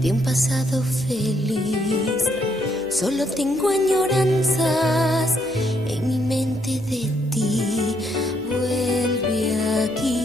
de un pasado feliz. Solo tengo añoranzas en mi mente de ti. Vuelve aquí.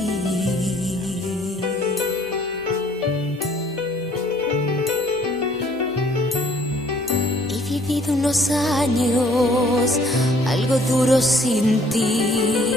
He vivido unos años algo duros sin ti.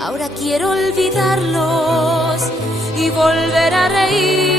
Ahora quiero olvidarlos y volver a reír.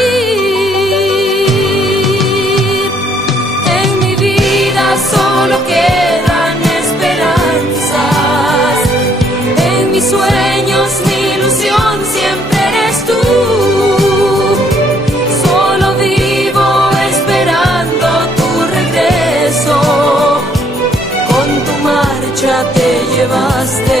Te llevaste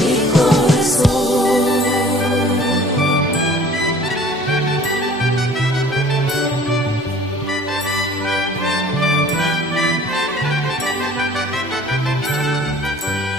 mi corazón.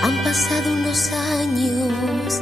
Han pasado unos años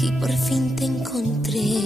y por fin te encontré.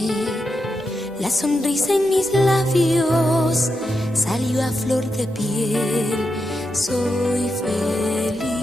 La sonrisa en mis labios salió a flor de piel. Soy feliz.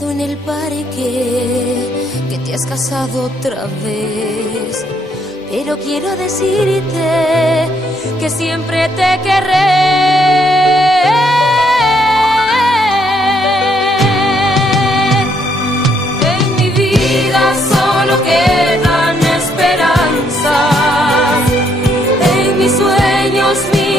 En el parque que te has casado otra vez. Pero quiero decirte que siempre te querré.